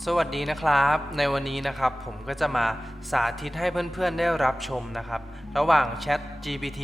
สวัสดีนะครับ ในวันนี้นะครับผมก็จะมาสาธิตให้เพื่อนๆได้รับชมนะครับ ระหว่าง Chat GPT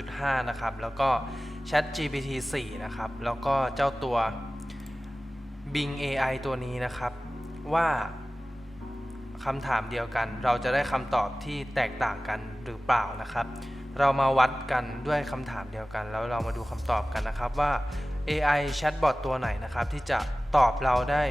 3.5 นะครับ แล้วก็ Chat GPT 4 นะครับ แล้วก็เจ้าตัว Bing AI ตัวนี้นะครับ ว่าคำถามเดียวกัน เราจะได้คำตอบที่แตกต่างกันหรือเปล่านะครับ เรามาวัดกันด้วยคำถามเดียวกัน แล้วเรามาดูคำตอบกันนะครับว่า AI Chatbot ตัวไหนนะครับ ที่จะตอบเราได้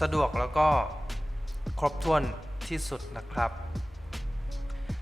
สะดวกแล้วก็ครบถ้วนที่สุดนะครับ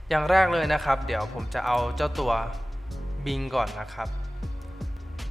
อย่างแรกเลยนะครับ เดี๋ยวผมจะเอาเจ้าตัว Bing ก่อนนะครับ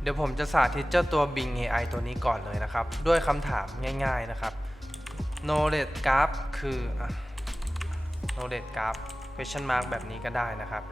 เดี๋ยวผมจะสาธิตเจ้าตัว Bing AI ตัวนี้ก่อนเลยนะครับ ด้วยคำถามง่าย ๆนะครับ knowledge graph คือ knowledge graph question mark แบบนี้ก็ได้นะครับ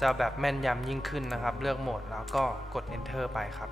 จะแบบแม่นยำยิ่งขึ้นนะครับ เลือกโหมดแล้วก็กด enter ไปครับ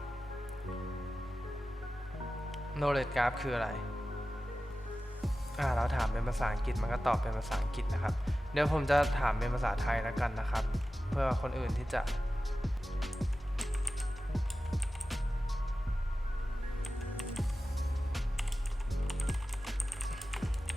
knowledge graph คืออะไร อ่าเราถามเป็นภาษาอังกฤษมันก็ตอบเป็นภาษาอังกฤษนะครับ เดี๋ยวผมจะถามเป็นภาษาไทยแล้วกันนะครับ เพื่อคนอื่นที่จะ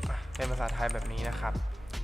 อะเป็นภาษาไทยแบบนี้นะครับ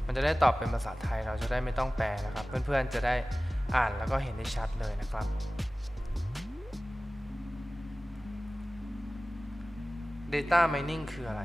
มันจะได้ตอบเป็นภาษาไทยเราจะได้ไม่ต้องแปลนะครับ เพื่อนๆจะได้อ่านแล้วก็เห็นได้ชัดเลยนะครับ Data Mining คืออะไร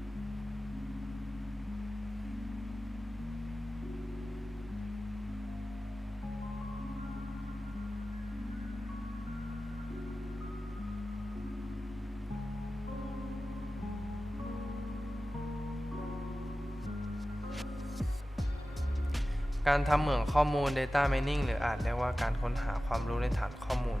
การทำเหมืองข้อมูล Data Mining หรืออาจเรียกว่าการค้นหาความรู้ในฐานข้อมูล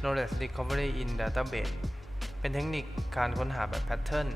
Knowledge Recovery in Database เป็นเทคนิคการค้นหาแบบแพทเทิร์น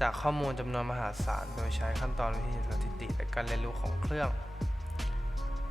จากข้อมูลจำนวนมหาศาล โดยใช้ขั้นตอนวิธีสถิติ และการเรียนรู้ของเครื่อง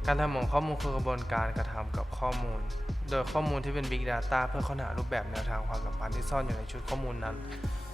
การทำเหมืองข้อมูลคือกระบวนการกระทำกับข้อมูล โดยข้อมูลที่เป็น Big Data เพื่อค้นหารูปแบบแนวทางความสัมพันธ์ที่ซ่อนอยู่ในชุดข้อมูลนั้น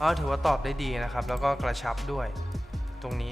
อ๋อถือว่าตอบได้ดีนะครับ แล้วก็กระชับด้วย ตรงนี้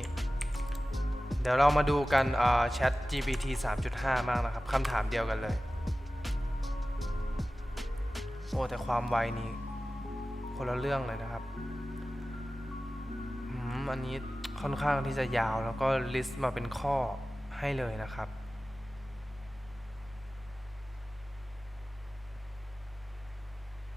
เดี๋ยวเรามาดูกันเอ่อ Chat GPT 3.5 มากนะครับคำถามเดียวกันเลย โอ้ แต่ความไวนี้ คนละเรื่องเลยนะครับอันนี้ค่อนข้างที่จะยาวแล้วก็ลิสต์มาเป็นข้อให้เลยนะครับ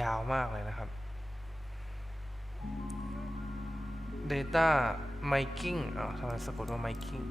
ยาวมากเลยนะครับ Data Mining อ่าทำไมสะกดว่า Mining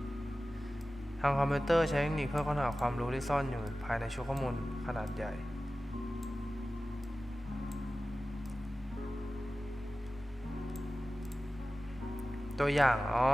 ทางคอมพิวเตอร์ใช้เทคนิคเพื่อค้นหาความรู้ที่ซ่อนอยู่ภายในชุดข้อมูลขนาดใหญ่ตัวอย่าง อ๋อ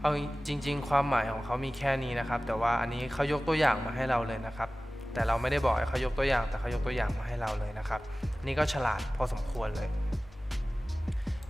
เอาจริง ๆ ความหมายของเขามีแค่นี้นะครับ แต่ว่าอันนี้เขายกตัวอย่างมาให้เราเลยนะครับ แต่เราไม่ได้บอกให้เขายกตัวอย่าง แต่เขายกตัวอย่างมาให้เราเลยนะครับ นี่ก็ฉลาดพอสมควรเลย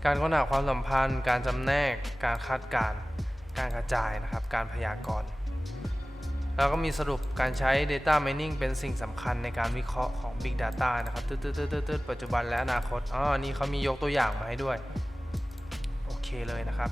การค้นหาความสัมพันธ์ การจำแนก การคาดการณ์การกระจายนะครับ การพยากรณ์ แล้วก็มีสรุปการใช้ Data Mining เป็นสิ่งสำคัญในการวิเคราะห์ของ Big Data นะครับตืดตืดตืดตืดปัจจุบันและอนาคต อ๋อ นี่เขามียกตัวอย่างมาให้ด้วย โอเคเลยนะครับ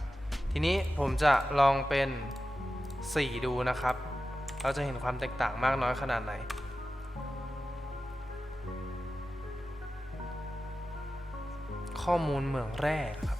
ทีนี้ผมจะลองเป็น 4 ดูนะครับ เราจะเห็นความแตกต่างมากน้อยขนาดไหน ข้อมูลเหมืองแร่ครับ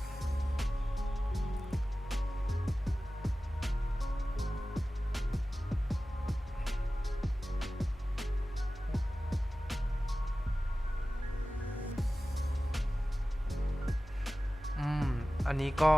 อืม อันนี้ก็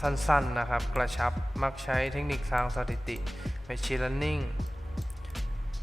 สั้นๆนะครับ กระชับ มักใช้เทคนิคทางสถิติ Machine Learning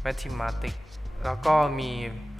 Mathematics แล้วก็มี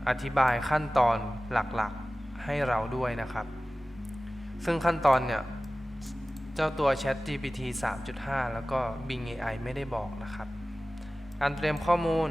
อธิบายขั้นตอนหลักๆให้เราด้วยนะครับ ซึ่งขั้นตอนเนี่ย เจ้าตัว Chat GPT 3.5 แล้วก็ Bing AI ไม่ได้บอกนะครับ การเตรียมข้อมูล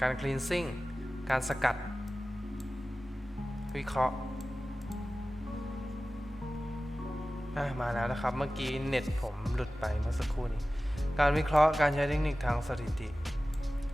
การ cleansing การสกัด วิเคราะห์มาแล้วนะครับ เมื่อกี้เน็ตผมหลุดไปเมื่อสักครู่นี้ การวิเคราะห์การใช้เทคนิคทางสถิติ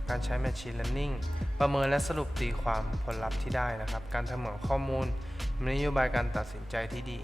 การใช้ Machine Learning ประเมินและสรุปตีความผลลัพธ์ที่ได้นะครับ การทำเหมืองข้อมูลมีนโยบายการตัดสินใจที่ดี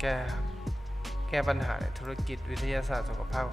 แก้แก้ปัญหาในธุรกิจวิทยาศาสตร์สุขภาพ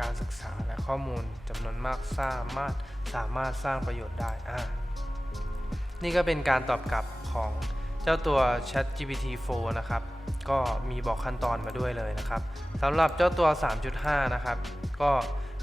การศึกษาและข้อมูลจำนวนมากสามารถสามารถสร้างประโยชน์ได้อ่านี่ก็เป็นการตอบกลับของ เจ้าตัว Chat GPT 4 นะครับ ก็มีบอกขั้นตอนมาด้วยเลยนะครับสำหรับเจ้าตัว 3.5 นะครับ ก็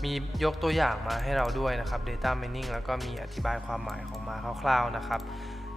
มียกตัวอย่างมาให้เราด้วยนะครับ Data Mining แล้วก็มีอธิบายความหมายของมาคร่าวๆนะครับ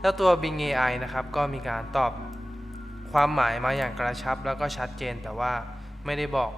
เจ้าตัว Bing AI นะครับ ก็มีการตอบความหมายมาอย่างกระชับแล้วก็ชัดเจน แต่ว่าไม่ได้บอก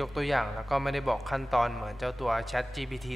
ยกตัวอย่างแล้วก็ไม่ได้บอกขั้นตอนเหมือนเจ้าตัว Chat GPT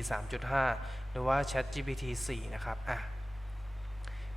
3.5 หรือว่า Chat GPT 4 นะครับ อะ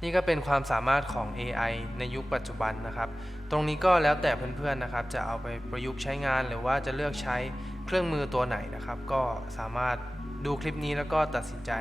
นี่ก็เป็นความสามารถของ AI ในยุคปัจจุบันนะครับ ตรงนี้ก็แล้วแต่เพื่อนๆนะครับ จะเอาไปประยุกต์ใช้งานหรือว่าจะเลือกใช้เครื่องมือตัวไหนนะครับ ก็สามารถดูคลิปนี้แล้วก็ตัดสินใจ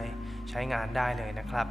ใช้งานได้เลยนะครับ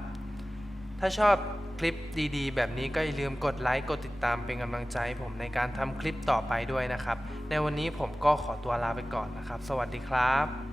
ถ้าชอบคลิปดีๆ แบบนี้ก็อย่าลืมกดไลค์กดติดตามเป็นกำลังใจผมในการทำคลิปต่อไปด้วยนะครับ ในวันนี้ผมก็ขอตัวลาไปก่อนนะครับ สวัสดีครับ